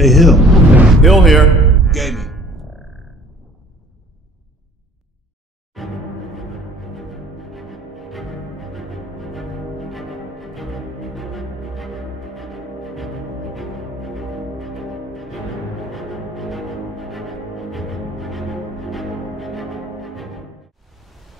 Hey, Hill. Hill here. Gaming.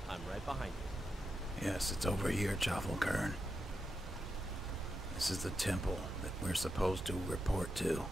I'm right behind you. Yes, it's over here, Chavelkern. This is the temple that we're supposed to report to.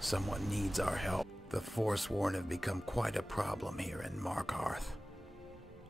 Someone needs our help. The Forsworn have become quite a problem here in Markarth.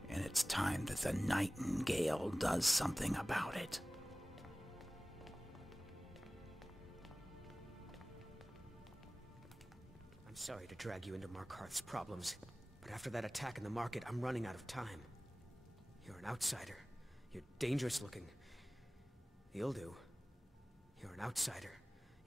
And it's time that the Nightingale does something about it. I'm sorry to drag you into Markarth's problems, but after that attack in the market, I'm running out of time. You're an outsider. You're dangerous looking. You'll do. You're an outsider.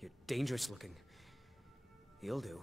You're dangerous looking. You'll do.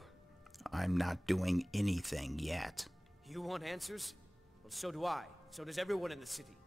I'm not doing anything yet. You want answers? Well, so do I. So does everyone in the city.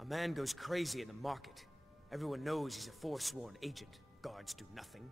A man goes crazy in the market. Everyone knows he's a forsworn agent. Guards do nothing.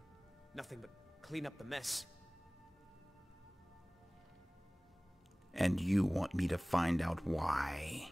Nothing but clean up the mess. And you want me to find out why?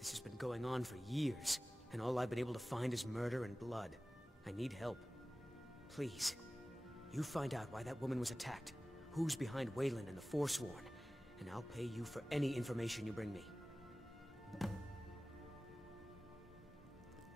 This has been going on for years, and all I've been able to find is murder and blood. I need help. Please, you find out why that woman was attacked, who's behind Wayland and the Forsworn, and I'll pay you for any information you bring me.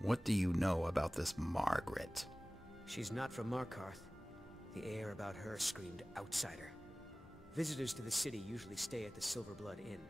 What do you know about this Margaret? She's not from Markarth. The air about her screamed outsider. Visitors to the city usually stay at the Silver Blood Inn.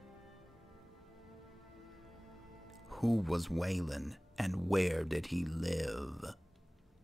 Who was Wayland, and where did he live?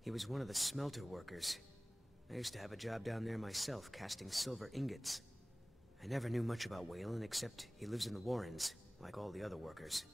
He was one of the smelter workers. I used to have a job down there myself, casting silver ingots. I never knew much about Wayland, except he lives in the Warrens, like all the other workers.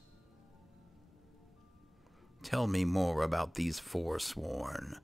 Tell me more about these Forsworn.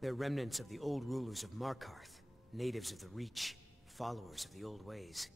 They're remnants of the old rulers of Markarth, natives of the Reach, followers of the old ways.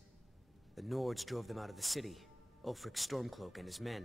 The Nords drove them out of the city, Ulfric Stormcloak and his men.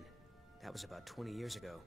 That was about 20 years ago.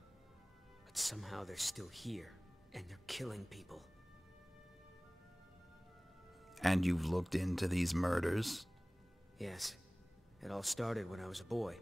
But somehow they're still here, and they're killing people. And you've looked into these murders? Yes. It all started when I was a boy.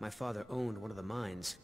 My father owned one of the mines,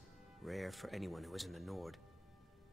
rare for anyone who isn't a Nord.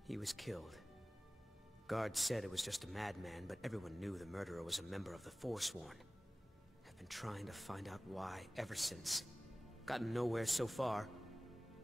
He was killed. Guards said it was just a madman, but everyone knew the murderer was a member of the Forsworn. I've been trying to find out why ever since. Gotten nowhere so far.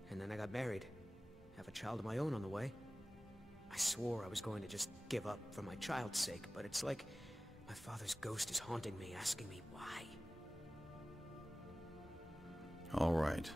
And then I got married. Have a child of my own on the way. I swore I was going to just give up for my child's sake, but it's like my father's ghost is haunting me, asking me why. All right.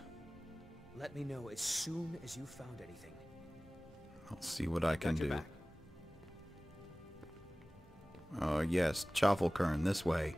Let me know as soon as you found anything. I'll see what I can do. back. Uh, yes, Chafelkern, this way.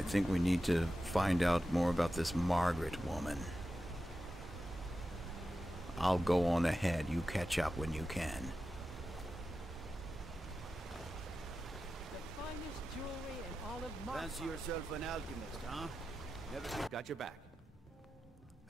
I think we need to find out more about this Margaret woman. I'll go on ahead. You catch up when you can. The finest jewelry in all of Markarth. Fancy yourself an alchemist, huh? Never Got your back.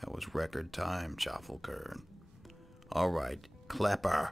That was record time, Chafelkern. Alright, Klepper.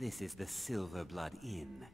This is the Silver Blood Inn.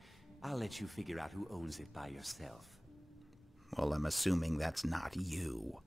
I'll let you figure out who owns it by yourself. Well, I'm assuming that's not you.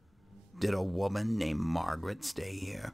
Did a woman named Margaret stay here?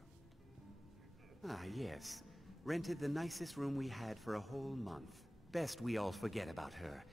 Ah, yes. Rented the nicest room we had for a whole month. Best we all forget about her.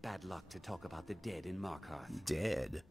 Bad luck to talk about the dead in Markarth. Dead?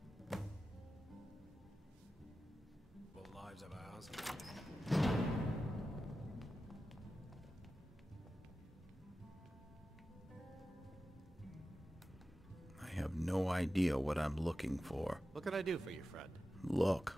No idea what I'm looking for. What can I do for you, friend? Look.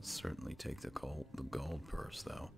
Certainly take the gold, the gold purse, though.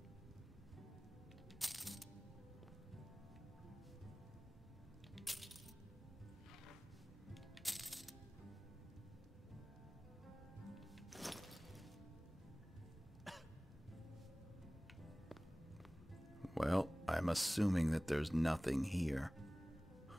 Assuming that there's nothing here.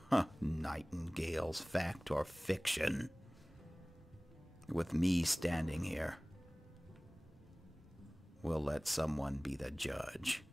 Huh, Nightingales, fact or fiction? With me standing here. We'll let someone be the judge.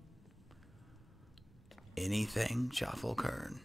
Anything, Kern?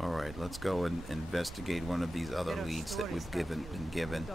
Alright, let's go and investigate one of these other leads that we've given been given.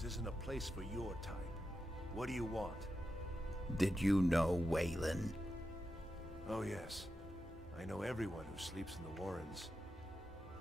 The isn't a place for your type. What do you want? Did you know Weylin? Oh yes. I know everyone who sleeps in the Warrens.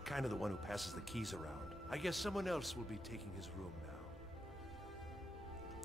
Kind of the one who passes the keys around. I guess someone else will be taking his room now.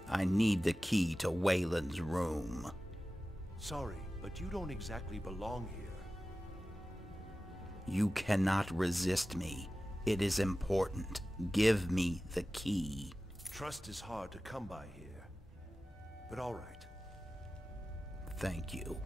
I need the key to Weylin's room. Sorry, but you don't exactly belong here. You cannot resist me. It is important. Give me the key. Trust is hard to come by here. But all right. Thank you.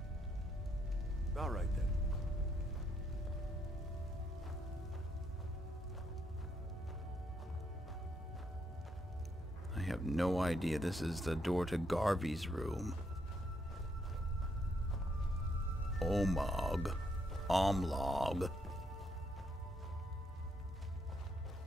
All right then. I have no idea. This is the door to Garvey's room. Omog. Omlog.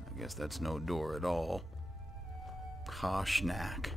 I guess that's no door at all. Cosnach.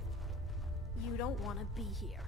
You don't want to be here.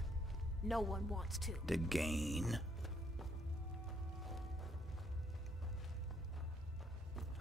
No one wants to. The gain.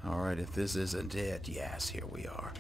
Alright, if this isn't it, yes, here we are.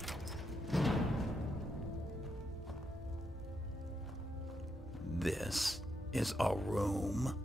This is a room.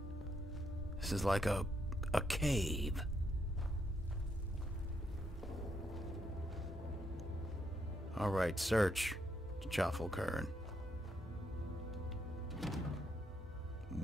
This is like a a cave. Alright, search. Chaffalkern.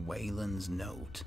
Weylin's note.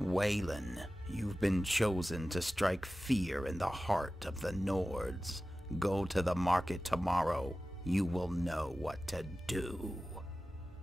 Weylin, you've been chosen to strike fear in the heart of the Nords. Go to the market tomorrow. You will know what to do.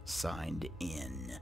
Signed in.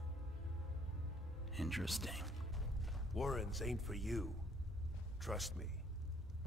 Interesting. Warrens ain't for you. Trust me.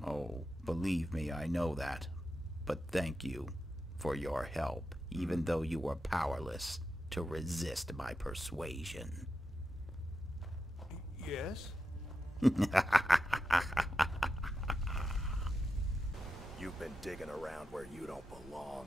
Oh, believe me, I know that. But thank you for your help, even though you were powerless to resist my persuasion. Yes? You've been digging around where you don't belong.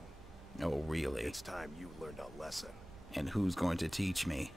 Oh, really? It's time you learned a lesson. And who's going to teach me?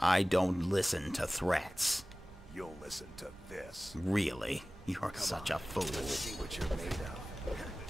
I don't listen to threats. You'll listen to this. Really? You're such a fool. See what you're made of.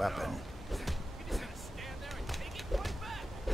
weapon.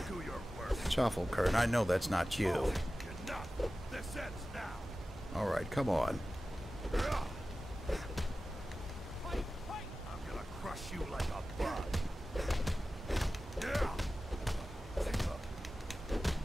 Your worst. I know that's not you. Alright, come on.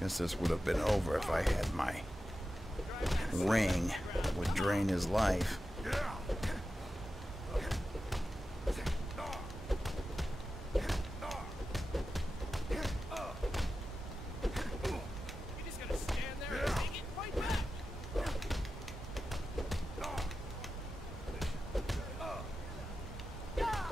Guess this would have been over if I had my ring would drain his life.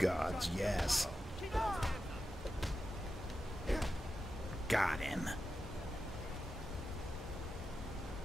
Gods, yes. Keep those hands up! Got him.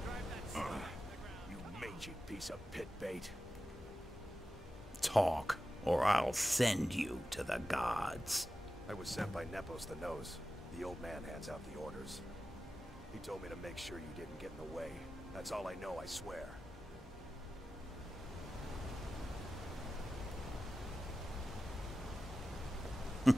Drive that snowback to the ground. You mangy piece of pit bait. Talk, or I'll send you to the gods. I was sent by Nepos the Nose. The old man hands out the orders. He told me to make sure you didn't get in the way. That's all I know, I swear.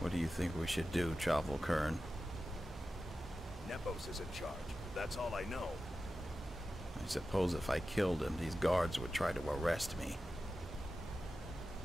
What do you think we should do, Chavel Kern? Nepos is in charge. That's all I know. I suppose if I killed him, these guards would try to arrest me.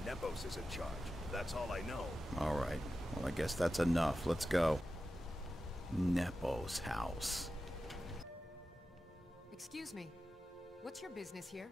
Nepos is in charge. That's all I know. All right. Well, I guess that's enough. Let's go. Nepo's house. Excuse me. What's your business here?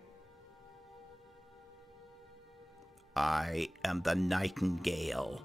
I am the Nightingale,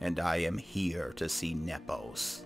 and I am here to see Nepos.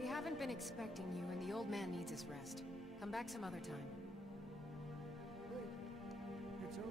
We haven't been expecting you, and the old man needs his rest. Come back some other time.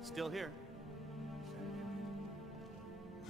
Still here.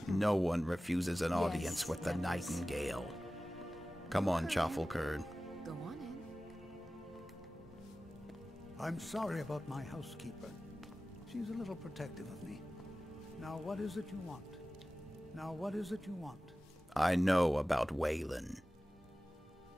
No one refuses an audience Yes, with the Nepos. Nightingale. Come on, Chaffle-Kern. Go on in. I'm sorry about my housekeeper. She's a little protective of me. Now what is it you want? Now what is it you want? I know about Weylin.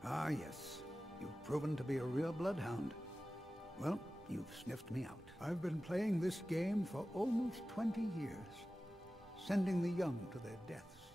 Ah, yes. You've proven to be a real bloodhound. Well, you've sniffed me out. I've been playing this game for almost 20 years, sending the young to their deaths,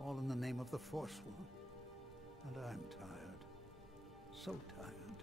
all in the name of the Forsworn. And I'm tired. So tired.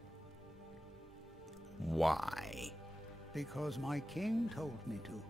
Why? Because my king told me to.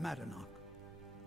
Madanach.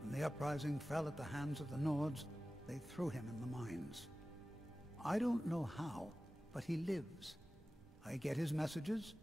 When the uprising fell at the hands of the Nords, they threw him in the mines. I don't know how, but he lives. I get his messages,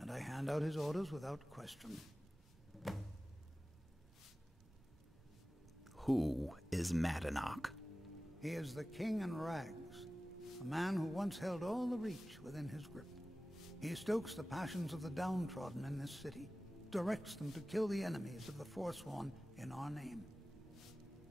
and I hand out his orders without question. Who is Madanach? He is the king in rags, a man who once held all the Reach within his grip. He stokes the passions of the downtrodden in this city, directs them to kill the enemies of the Forsworn in our name.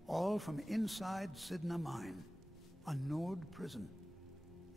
All from inside Cidhna Mine, a Nord prison.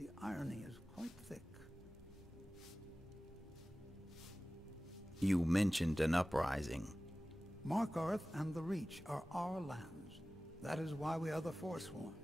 The irony is quite thick. You mentioned an uprising. Markarth and the Reach are our lands. That is why we are the Forsworn.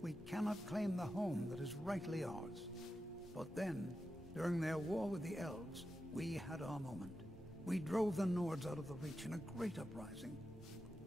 We cannot claim the home that is rightly ours. But then, during their war with the Elves, we had our moment. We drove the Nords out of the Reach in a great uprising.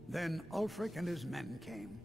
Then Ulfric and his men came.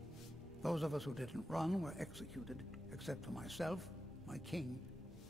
Those of us who didn't run were executed, except for myself, my king,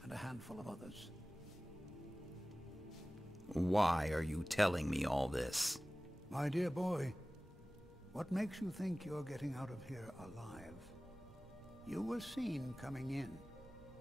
and a handful of others. Why are you telling me all this? My dear boy, what makes you think you're getting out of here alive? You were seen coming in.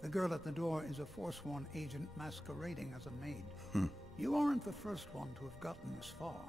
The girl at the door is a Forsworn agent masquerading as a maid. Hmm. You aren't the first one to have gotten this far.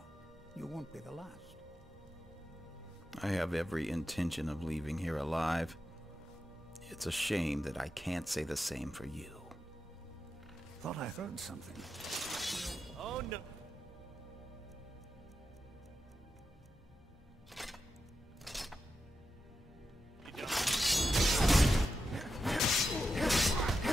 You won't be the last. I have every intention of leaving here alive. It's a shame that I can't say the same for you. Thought I heard something. Oh no.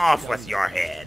Off with your head!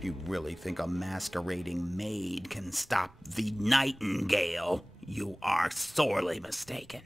You really think a masquerading maid can stop the Nightingale? You are sorely mistaken.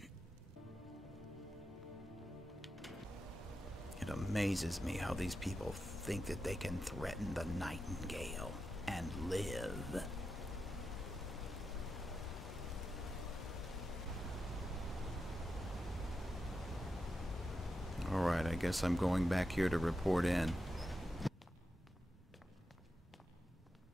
It amazes me how these people think that they can threaten the Nightingale and live. Alright, I guess I'm going back here to report in.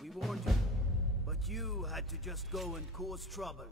We warned you, but you had to just go and cause trouble.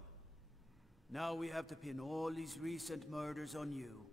Now we have to pin all these recent murders on you.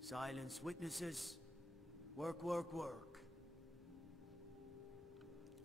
Silence witnesses. Work, work, work.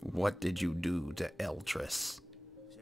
What did you do to Eltrys?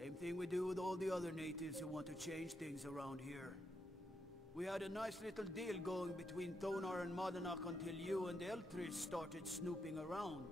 Same thing we do with all the other natives who want to change things around here. We had a nice little deal going between Thonar and Madanach until you and Eltrys started snooping around.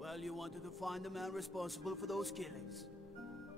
Well, you wanted to find the man responsible for those killings.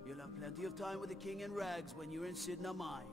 You'll have plenty of time with the King in Rags when you're in Cidhna Mine.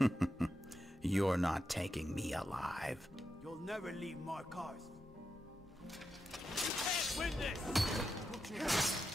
You're not taking me alive. You'll never leave Markarth. You can't win this!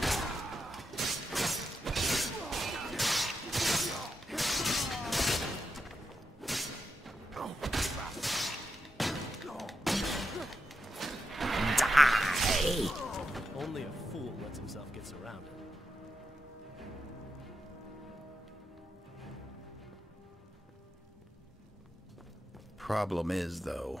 Problem is, though,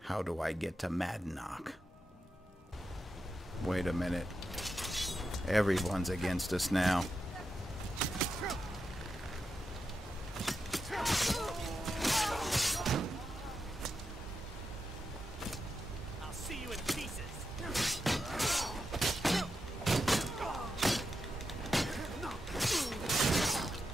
how do I get to Madnock? Wait a minute. Everyone's against us now.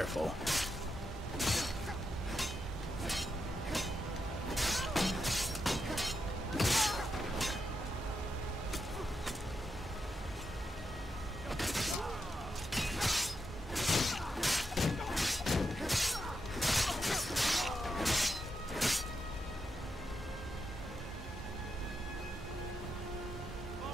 Careful.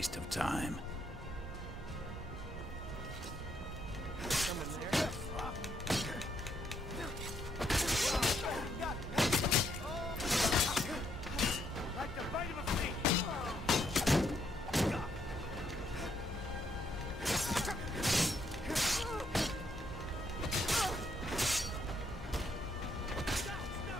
Waste of time.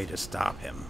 Way to stop him.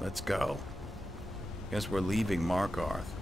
Let's go. Guess we're leaving Markarth.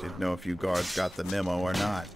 Didn't know if you guards got the memo or not.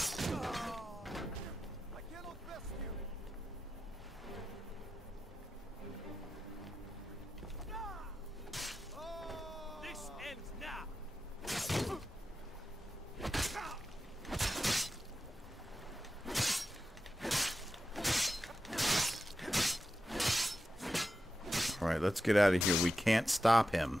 Let's get out of here. We can't stop him.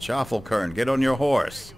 Chaffalkern, get on your horse.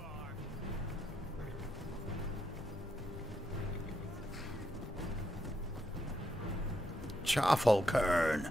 Chaffalkern.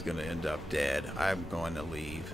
He's gonna end up dead. I'm going to leave.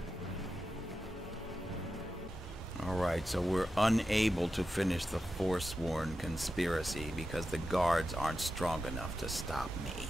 Alright, so we're unable to finish the Forsworn conspiracy because the guards aren't strong enough to stop me.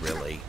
Really?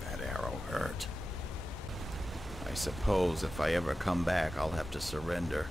That arrow hurt. I suppose if I ever come back, I'll have to surrender.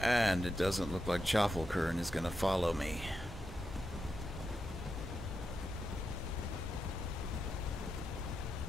And it doesn't look like Chaffalkern is going to follow me.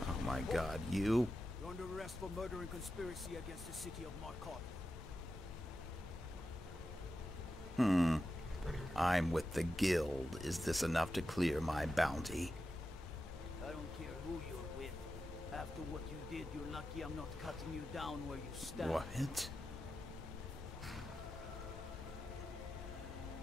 Oh my god, you? You're under arrest for murder and conspiracy against the city of Markarth. Hmm. I'm with the guild. Is this enough to clear my bounty? I don't care who you're with. After what you did, you're lucky I'm not cutting you down where you stand. What?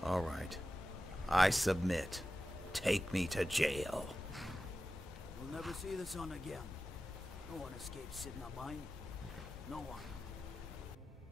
Alright. I submit. Take me to jail. We'll never see the sun again. No one escapes Cidhna mine. No one.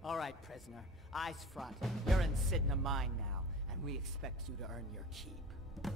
All right, prisoner. Eyes front. You're in Cidhna Mine now, and we expect you to earn your keep.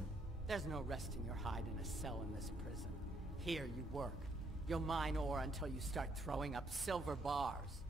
There's no resting your hide in a cell in this prison. Here you work. You'll mine ore until you start throwing up silver bars.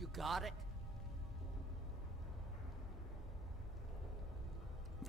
You got it?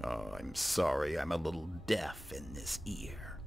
Oh, I'm sorry. I'm a little deaf in this ear.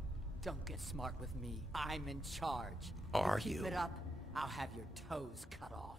Don't get smart with me. I'm in charge. Are keep you? it up, I'll have your toes cut off.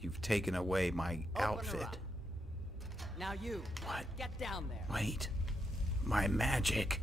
You've taken away my Open outfit. Now you. What? Get down there. Wait. My magic.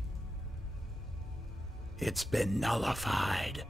It's been nullified.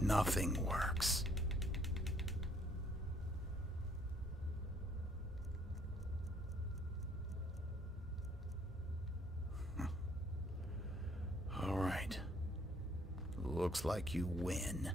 Nothing works. All right. Looks like you win.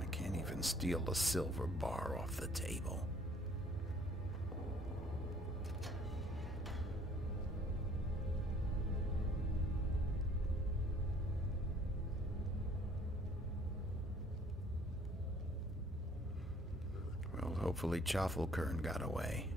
I can't even steal a silver bar off the table. Well, hopefully Chaffalkern got away.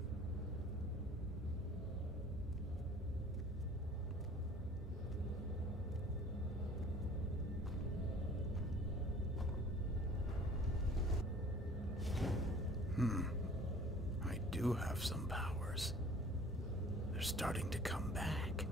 Hmm. I do have some powers. They're starting to come back.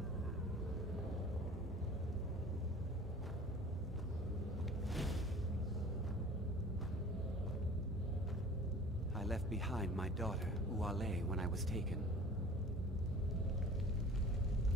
I left behind my daughter, Uaile, when I was taken.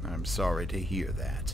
I'm sorry to hear that.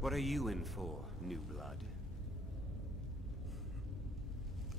What are you in for, New Blood?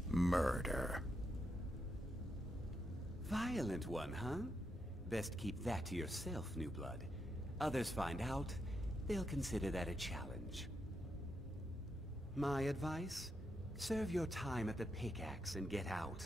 Murder. Violent one, huh? Best keep that to yourself, New Blood. Others find out, they'll consider that a challenge. My advice? Serve your time at the pickaxe and get out.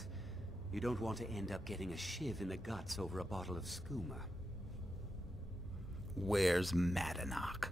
You don't want to end up getting a shiv in the guts over a bottle of skooma. Where's Madanach?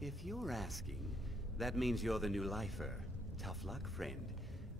If you're asking, that means you're the new lifer. Tough luck, friend.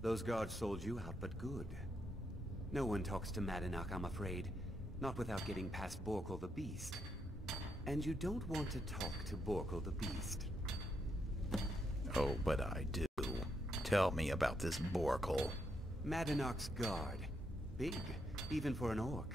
Those guards sold you out, but good. No one talks to Madanach, I'm afraid. Not without getting past Borkul the Beast. And you don't want to talk to Borkul the Beast. Oh, but I do. Tell me about this Borkul. Madanach's guard. Big, even for an orc.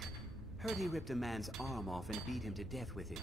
Heard he ripped a man's arm off and beat him to death with it.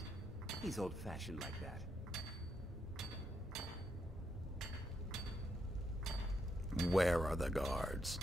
He's old-fashioned like that. Where are the guards?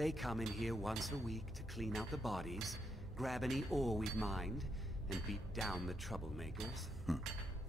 They come in here once a week to clean out the bodies, grab any ore we've mined, and beat down the troublemakers. Hmm.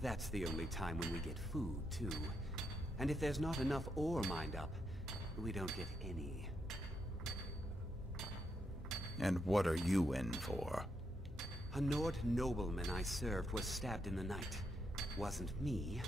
That's the only time when we get food, too. And if there's not enough ore mined up, we don't get any. And what are you in for? A Nord nobleman I served was stabbed in the night. Wasn't me,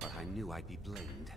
but I knew I'd be blamed.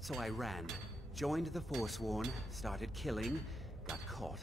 So I ran, joined the Forsworn, started killing, got caught.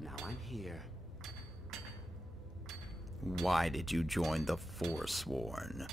Now I'm here. Why did you join the Forsworn?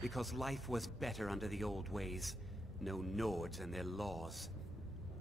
Because life was better under the old ways. No Nords and their laws.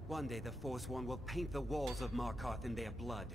One day the Forsworn will paint the walls of Markarth in their blood.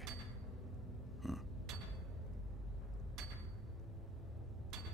Hmm.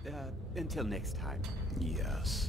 Uh, until next time. Yes.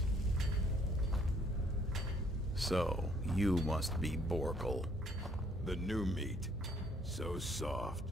So, you must be Borkul. The new meat. So soft,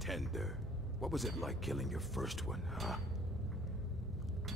tender. What was it like killing your first one, huh?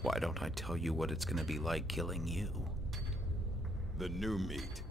Why don't I tell you what it's gonna be like killing you? The new meat.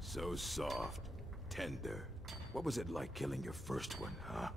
So soft, tender. What was it like killing your first one, huh?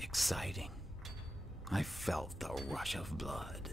Exciting. I felt the rush of blood.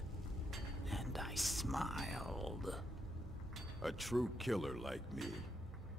And I smiled. A true killer like me.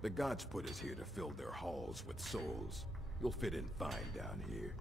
The gods put us here to fill their halls with souls. You'll fit in fine down here.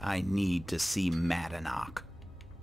I need to see Madanach.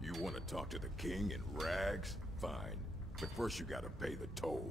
You want to talk to the king in rags? Fine. But first you gotta pay the toll.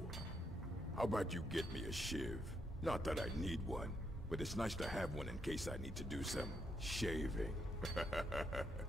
How about you get me a shiv? Not that I need one, but it's nice to have one in case I need to do some shaving.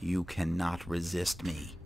you cannot resist me.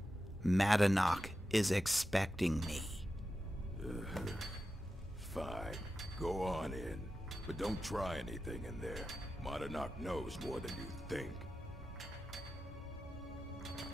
Madanach is expecting me. Uh, fine. Go on in. But don't try anything in there. Madanach knows more than you think.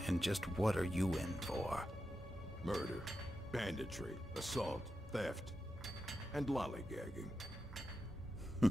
And just what are you in for? Murder, banditry, assault, theft, and lollygagging.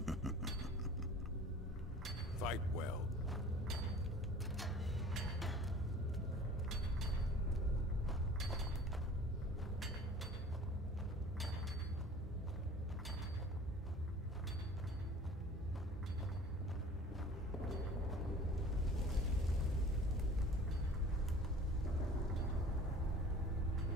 Fight well.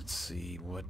Let's see, what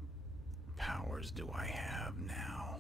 powers do I have now?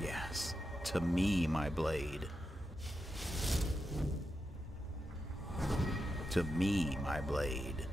Yes, to me, my blade. To me, my blade.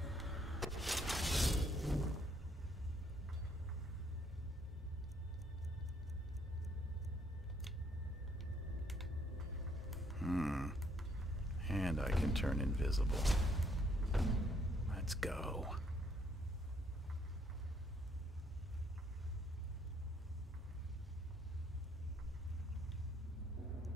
Hmm. And I can turn invisible. Let's go.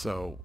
So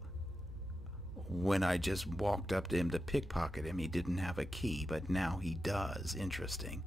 when I just walked up to him to pickpocket him, he didn't have a key, but now he does. Interesting.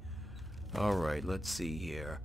All right, let's see here.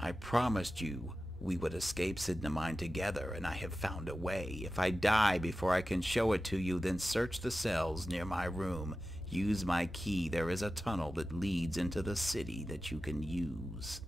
I promised you we would escape Mine together, and I have found a way. If I die before I can show it to you, then search the cells near my room. Use my key. There is a tunnel that leads into the city that you can use.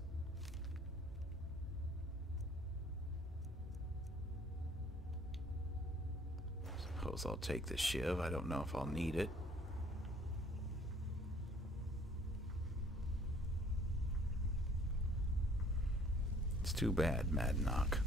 Suppose I'll take the shiv. I don't know if I'll need it. It's too bad, Madanach.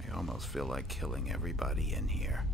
I almost feel like killing everybody in here.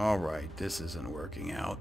Alright, this isn't working out.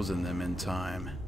Frozen them in time.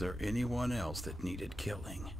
There anyone else that needed killing?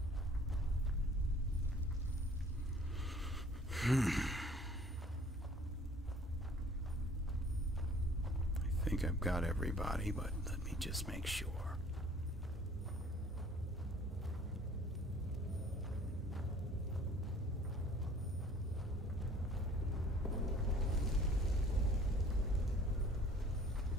Hmm. I think I've got everybody, but let me just make sure.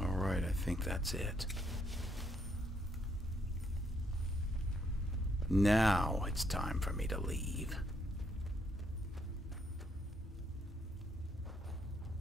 All right, I think that's it. Now it's time for me to leave.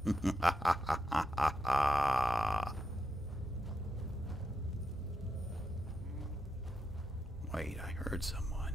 Wait, I heard someone.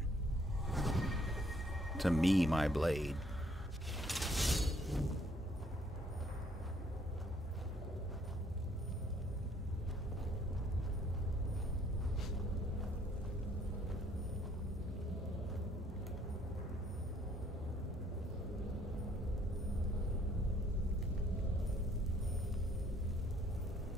To me, my blade.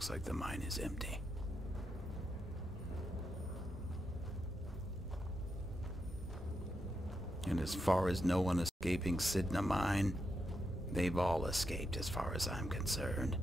Looks like the mine is empty. And as far as no one escaping Cidhna Mine, they've all escaped as far as I'm concerned.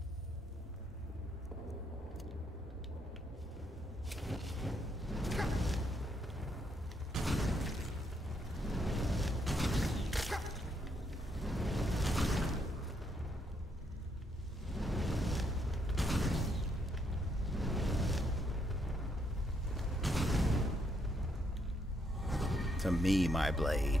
To me, my blade.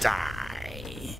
Die.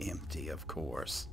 Empty, of course.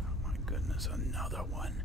Oh my goodness, another one.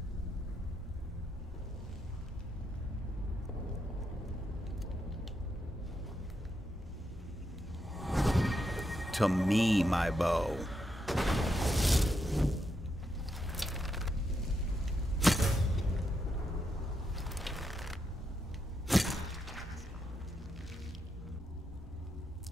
To me, my bow.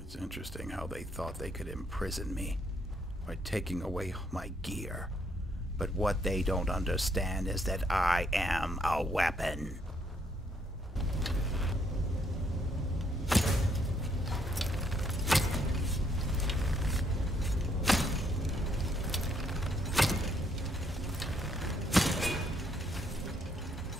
It's interesting how they thought they could imprison me by taking away my gear. But what they don't understand is that I am a weapon.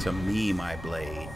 To me, my blade.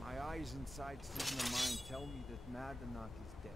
My eyes inside Cidhna Mine tell me that Madanach is dead.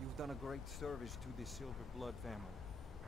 You've done a great service to the Silver Blood family.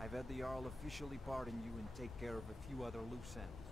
I've had the Jarl officially pardon you and take care of a few other loose ends.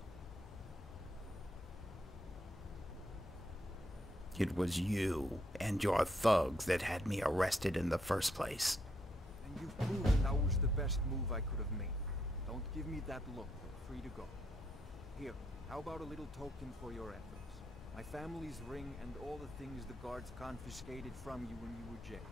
It was you and your thugs that had me arrested in the first place. And you've proven that was the best move I could have made. Don't give me that look. You're free to go. Here, how about a little token for your efforts? My family's ring and all the things the guards confiscated from you when you were jailed.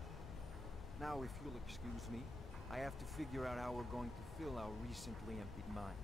Now, if you'll excuse me, I have to figure out how we're going to fill our recently emptied mine.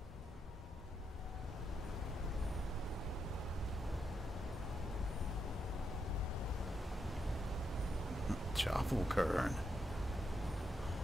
Jaffelkern.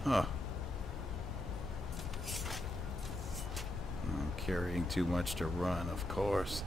Huh. I'm carrying too much to run, of course.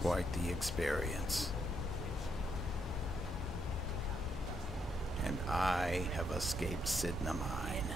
Quite the experience. And I have escaped Cidhna Mine.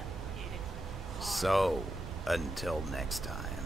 So, until next time.